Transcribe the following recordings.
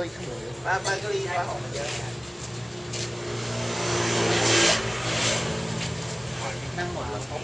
ลุยขโมยป้าป้าก็รีบป้าของมันเยอะนั่งหมดแล้วทัน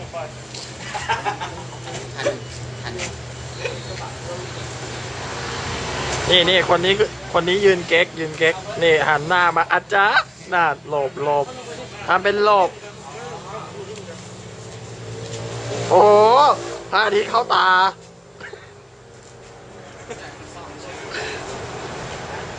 ทันนี่นี่คนนี้คือคนนี้ยืนเก๊กยืนเก๊กนี่หันหน้ามาอาจารย์หน้าหลบหลบทำเป็นหลบ โอ้โหพระอาทิตย์เข้าตา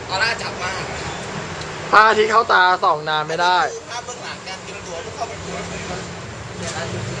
ตอนแรกจับมากพระอาทิตย์เข้าตาส่องนานไม่ได้ ภาพเบื้องหลังการเตรียมตัวเพื่อเข้าประกวด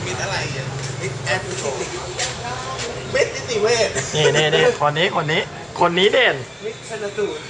มิดอะไรอะมิดแอดโชว์มิดนิติเวชนี่นี่นี่คนนี้คนนี้ คนนี้เด่น มิดชนสูตร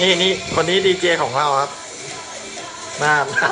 นี่นี่คนนี้ดีเจของเราครับ มามา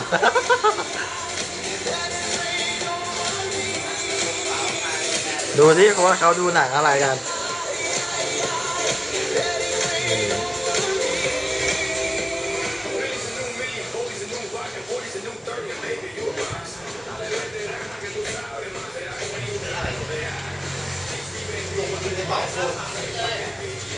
ดูที่ว่าเขาดูหนังอะไรกัน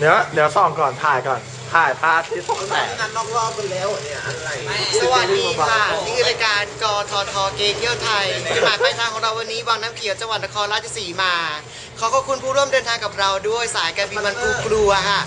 เดี๋ยวเดี๋ยวส่องก่อนถ่ายก่อน ถ่ายพระอาทิตย์ตกแสงงานนอกรอบไปแล้วอะเนี่ยอะไรสวัสดีค่ะ นี่คือรายการกททเกย์เที่ยวไทยจุดหมายปลายทางของเราวันนี้วังน้ำเขียวจังหวัดนครราชสีมา ขอขอบคุณผู้ร่วมเดินทางกับเราด้วยสายการบินมันกูกลัวค่ะ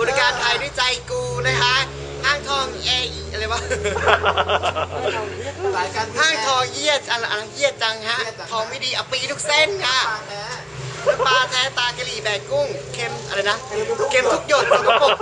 บริการไทยด้วยใจกูนะคะห้างทองเออะไรวะรายการห้างทองเยียดอะไรอะไรเยียดจังฮะทองไม่ดีเอาปีทุกเส้นค่ะ ปลาแท้น้ำปลาแท้ตากะหรี่แบกกุ้งเค็มอะไรนะเค็มทุกหยดสกปรก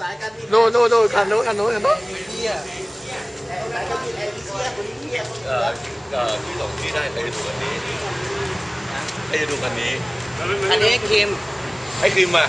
สายการบินดูดูดูคันนู้นคันนู้นคันนู้นเที่ยสายการบินแอร์เอเชียคนนี้เที่ยคนเอ่อเอ่อที่ส่งที่ได้ไปดูกันนี้ไปดูกันนี้ อันนี้คิมให้คิมมา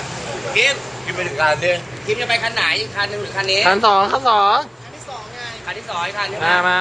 คิมคิมไปถึงการเนี่ยคิมจะไปคันไหนคันหนึ่งหรือคันนี้คันสองคันสองอันที่สองไงคันที่สองอีกคันใช่ไหมมามา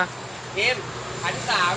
คิมคันที่สาม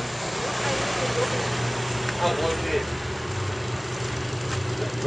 เอาคนที่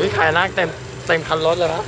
วิขายนั่งเต็มเต็มคันรถเลยครับ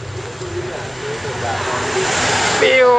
ปิว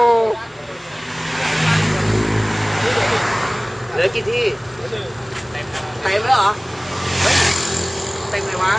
เหลือกี่ที่ เต็มแล้วเหรอ เฮ้ย เต็มเลยวะ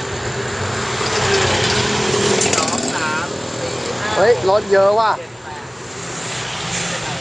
สองสามสี่ห้าเฮ้ย รถเยอะว่ะ เจ็ดแปด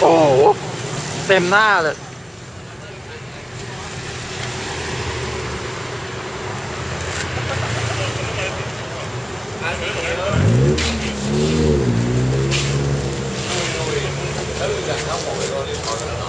โอ้โห เต็มหน้าเลย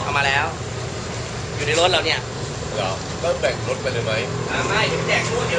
เอามาแล้ว อยู่ในรถเราเนี่ยเหรอก็แบ่งรถไปเลยไหม อ่าไม่เดี๋ยวแจกทั่วเดี๋ยว